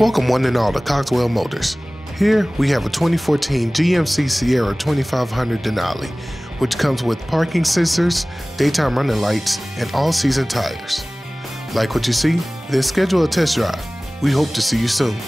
Welcome one and all to Cogswell Motors. Here we have a 2014 GMC Sierra 2500 Denali, which comes with parking sensors, daytime running lights, and all-season tires. Like what you see? Then schedule a test drive. We hope to see you soon.